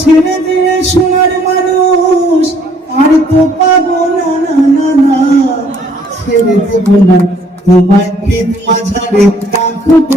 ছেড়ে দিয়ে সোনার মানুষ আর তো পাবো না না না না ছেড়ে দেব না তোমায় পিত মাঝারে রাখব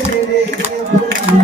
ছেড়ে দেব না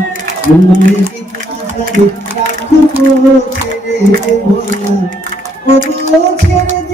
তোমায় পিত মাঝারে রাখব ছেড়ে দেব না ছেড়ে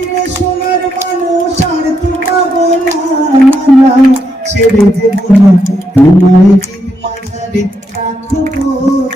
ছেড়ে দেব না। তোমায় পিত মাঝারে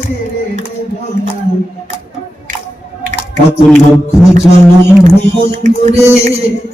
ছেড়ে দেব না। কত লক্ষ জনম ভ্রমণ করে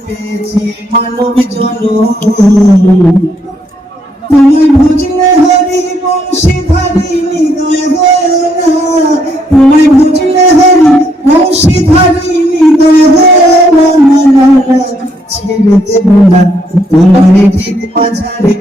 পেয়েছি মানব জনম। তুমি বুঝলে হরি বংশীধারী হৃদয় হয় না। তুমি বুঝলে হরি বংশীধারী হৃদয় হয় না। ছেড়ে না তোমার মাঝারে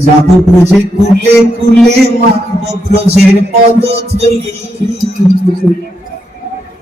যাব ব্রজে কুলে কুলে, মাখব ব্রজের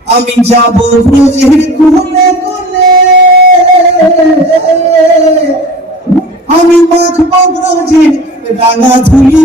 আমি যাব ব্রজের কুলে কুলে। আমি মাখব ব্রজের রাঙা ধুলি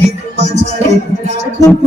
গীত মাঝারে রাখব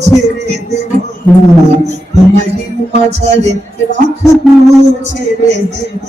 ছেড়ে দেব। না গীত মাঝারে রাখব ছেড়ে দেব।